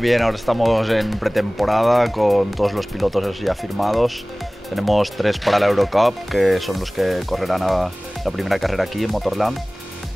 bien, ahora estamos en pretemporada con todos los pilotos ya firmados. Tenemos tres para la Eurocup, que son los que correrán a la primera carrera aquí en Motorland.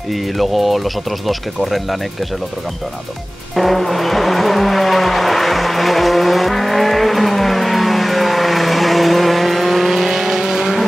Y luego los otros dos que corren la NEC, que es el otro campeonato.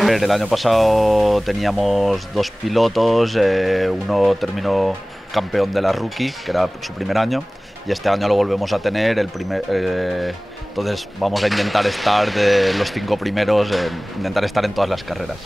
El año pasado teníamos dos pilotos, eh, uno terminó campeón de la rookie, que era su primer año, y este año lo volvemos a tener, el primer, eh, entonces vamos a intentar estar de los cinco primeros, intentar estar en todas las carreras.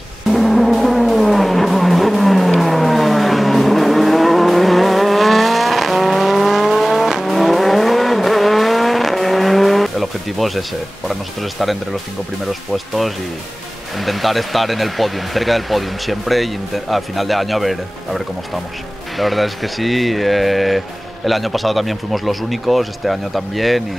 El objetivo es ese, para nosotros estar entre los cinco primeros puestos y intentar estar en el podium, cerca del podium siempre y a final de año a ver, a ver cómo estamos. La verdad es que sí, eh, el año pasado también fuimos los únicos, este año también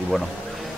y, bueno,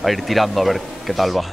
a ir tirando a ver qué tal va.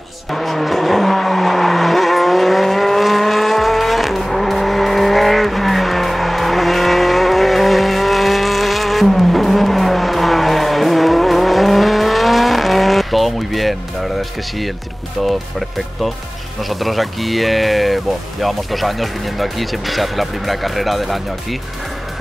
Todo muy bien, la verdad es que sí, el circuito perfecto. Nosotros aquí eh, bueno, llevamos dos años viniendo aquí, siempre se hace la primera carrera del año aquí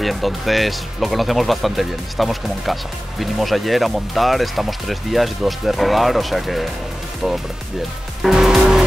y entonces lo conocemos bastante bien, estamos como en casa. Vinimos ayer a montar, estamos tres días y dos de rodar, o sea que todo bien.